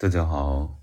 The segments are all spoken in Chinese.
大家好，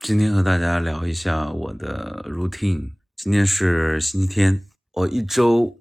今天和大家聊一下我的 routine。今天是星期天，我一周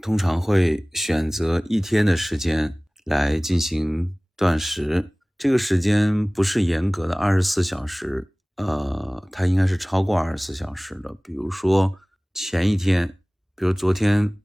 通常会选择一天的时间来进行断食。这个时间不是严格的二十四小时，呃，它应该是超过二十四小时的。比如说前一天，比如昨天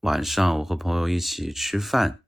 晚上，我和朋友一起吃饭，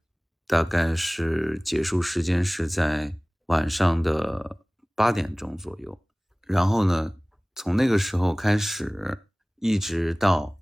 大概是结束时间是在晚上的八点钟左右。然后呢，从那个时候开始，一直到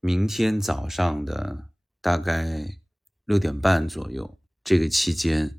明天早上的大概六点半左右，这个期间。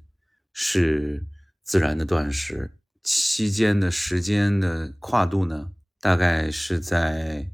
是自然的断食期间的时间的跨度呢，大概是在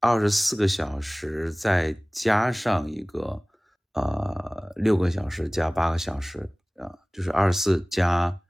二十四个小时，再加上一个呃六个小时加八个小时啊，就是二十四加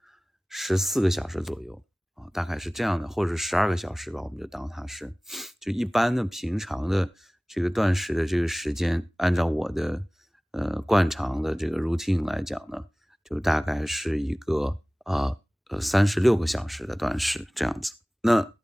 十四个小时左右啊，大概是这样的，或者十二个小时吧，我们就当它是就一般的平常的这个断食的这个时间，按照我的呃惯常的这个 routine 来讲呢。就大概是一个啊呃三十六个小时的断食这样子。那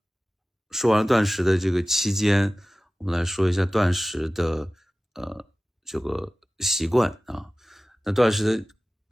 说完断食的这个期间，我们来说一下断食的呃这个习惯啊。那断食的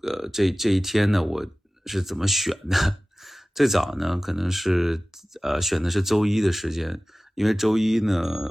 呃这这一天呢，我是怎么选的？最早呢，可能是呃选的是周一的时间，因为周一呢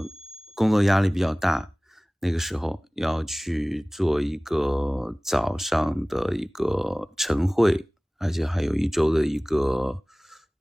工作压力比较大。那个时候要去做一个早上的一个晨会，而且还有一周的一个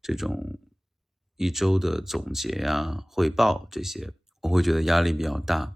这种一周的总结啊、汇报这些，我会觉得压力比较大。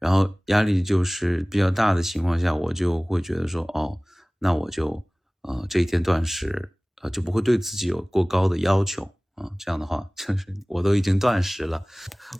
然后压力就是比较大的情况下，我就会觉得说，哦，那我就呃这一天断食，呃就不会对自己有过高的要求啊。这样的话，就是我都已经断食了，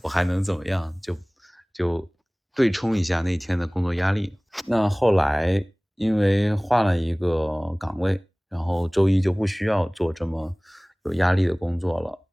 我还能怎么样？就就。对冲一下那天的工作压力。那后来因为换了一个岗位，然后周一就不需要做这么有压力的工作了，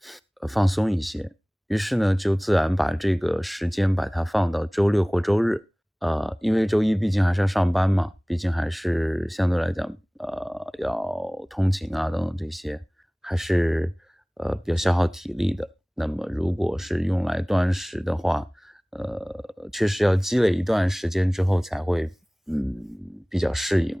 呃，放松一些。于是呢，就自然把这个时间把它放到周六或周日。呃，因为周一毕竟还是要上班嘛，毕竟还是相对来讲，呃，要通勤啊等等这些，还是呃比较消耗体力的。那么如果是用来断食的话，呃，确实要积累一段时间之后才会，嗯，比较适应。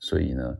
所以呢，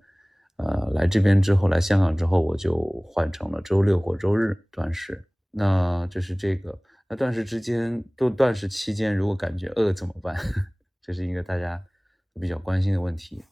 呃，来这边之后，来香港之后，我就换成了周六或周日断食。那这是这个。那断食之间，都断食期间，如果感觉饿怎么办？这是一个大家比较关心的问题。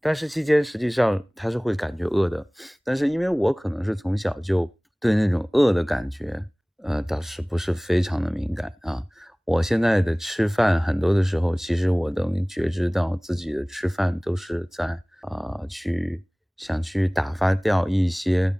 断食期间，实际上他是会感觉饿的，但是因为我可能是从小就对那种饿的感觉，呃，倒是不是非常的敏感啊。我现在的吃饭很多的时候，其实我能觉知到自己的吃饭都是在啊去想去打发掉一些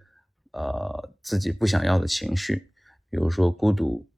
呃自己不想要的情绪，比如说孤独，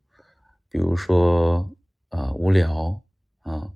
比如说啊无聊啊，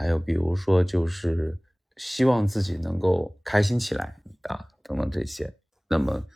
还有比如说就是希望自己能够开心起来啊等等这些。那么，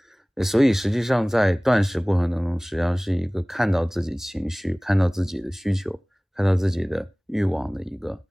所以实际上在断食过程当中，实际上是一个看到自己情绪、看到自己的需求。看到自己的欲望的一个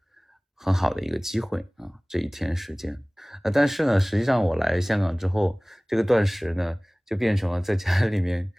很好的一个机会啊，这一天时间啊，但是呢，实际上我来香港之后，这个断食呢，就变成了在家里面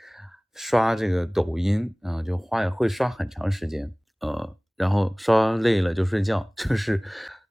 刷这个抖音啊，就花会刷很长时间，呃，然后刷累了就睡觉，就是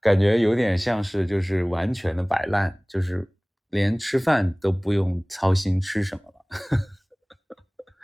感觉有点像是就是完全的摆烂，就是连吃饭都不用操心吃什么了。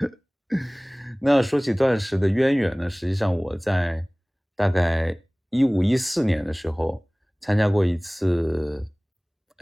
那说起断食的渊源呢，实际上我在大概一五一四年的时候参加过一次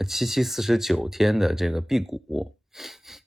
七七四十九天的这个辟谷，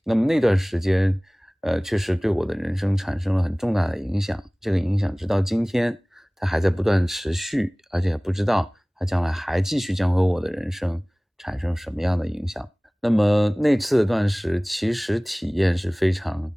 那么那段时间，呃，确实对我的人生产生了很重大的影响。这个影响直到今天，它还在不断持续，而且不知道它将来还继续将会我的人生产生什么样的影响。那么那次的断食其实体验是非常。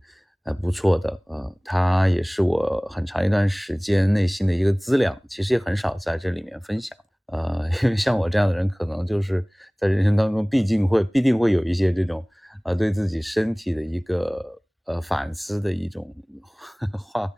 呃，不错的，呃，它也是我很长一段时间内心的一个资粮，其实也很少在这里面分享，呃，因为像我这样的人，可能就是在人生当中，毕竟会必定会有一些这种，呃，对自己身体的一个呃反思的一种 话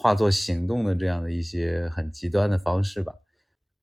化作行动的这样的一些很极端的方式吧，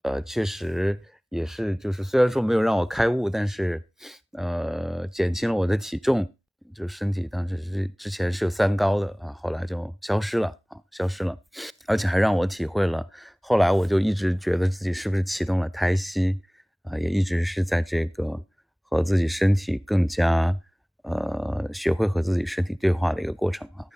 呃，确实也是，就是虽然说没有让我开悟，但是呃，减轻了我的体重。就身体当时是之前是有三高的啊，后来就消失了啊，消失了，而且还让我体会了。后来我就一直觉得自己是不是启动了胎息啊，也一直是在这个和自己身体更加呃学会和自己身体对话的一个过程啊。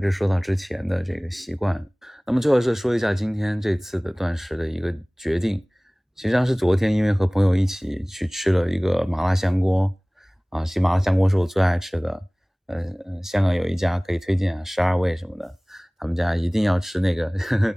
这说到之前的这个习惯，那么最后是说一下今天这次的断食的一个决定，实际上是昨天因为和朋友一起去吃了一个麻辣香锅。啊，其实麻辣香锅是我最爱吃的。呃，香港有一家可以推荐啊，十二味什么的，他们家一定要吃那个呵 呵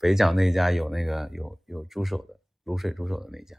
北角那家有那个有有猪手的卤水猪手的那家。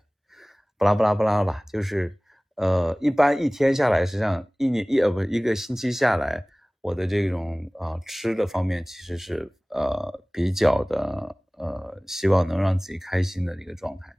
不拉不拉不拉吧，就是呃，一般一天下来，实际上一年一呃不一个星期下来，我的这种啊吃的方面其实是呃比较的呃希望能让自己开心的一个状态，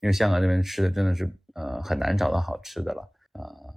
因为香港这边吃的真的是呃很难找到好吃的了啊。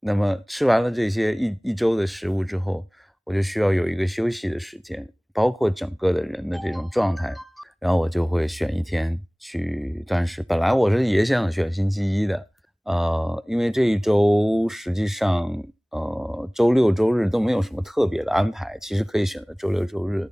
那么吃完了这些一一周的食物之后，我就需要有一个休息的时间，包括整个的人的这种状态，然后我就会选一天去断食。本来我是也想选星期一的，呃，因为这一周实际上，呃，周六周日都没有什么特别的安排，其实可以选择周六周日，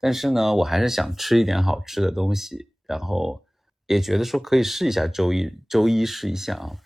但是呢，我还是想吃一点好吃的东西，然后也觉得说可以试一下周一，周一试一下啊。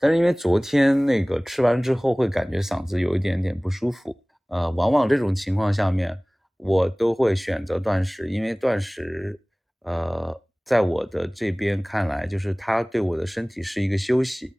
但是因为昨天那个吃完之后会感觉嗓子有一点点不舒服，呃，往往这种情况下面我都会选择断食，因为断食，呃，在我的这边看来，就是它对我的身体是一个休息，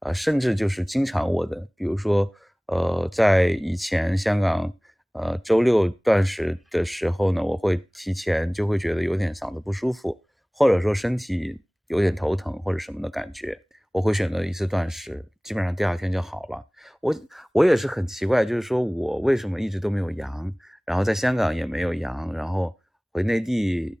啊，甚至就是经常我的，比如说，呃，在以前香港，呃，周六断食的时候呢，我会提前就会觉得有点嗓子不舒服，或者说身体有点头疼或者什么的感觉。我会选择一次断食，基本上第二天就好了。我我也是很奇怪，就是说我为什么一直都没有阳，然后在香港也没有阳，然后回内地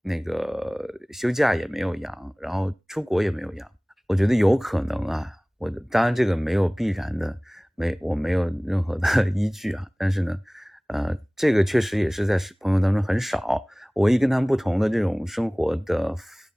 那个休假也没有阳，然后出国也没有阳。我觉得有可能啊，我当然这个没有必然的，没我没有任何的 依据啊。但是呢，呃，这个确实也是在朋友当中很少。唯一跟他们不同的这种生活的。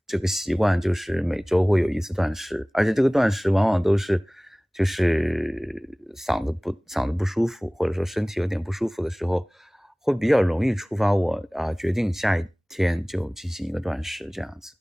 这个习惯就是每周会有一次断食，而且这个断食往往都是，就是嗓子不嗓子不舒服，或者说身体有点不舒服的时候，会比较容易触发我啊决定下一天就进行一个断食这样子。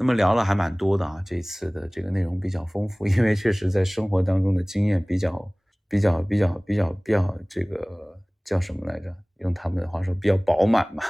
那么聊了还蛮多的啊，这次的这个内容比较丰富，因为确实在生活当中的经验比较比较比较比较比较这个叫什么来着？用他们的话说比较饱满嘛，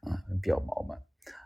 啊比较饱满。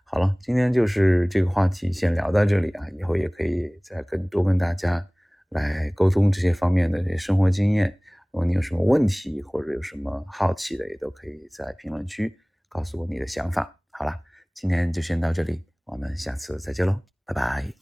好了，今天就是这个话题，先聊到这里啊。以后也可以再跟多跟大家来沟通这些方面的这些生活经验。如果你有什么问题或者有什么好奇的，也都可以在评论区告诉我你的想法。好了，今天就先到这里，我们下次再见喽，拜拜。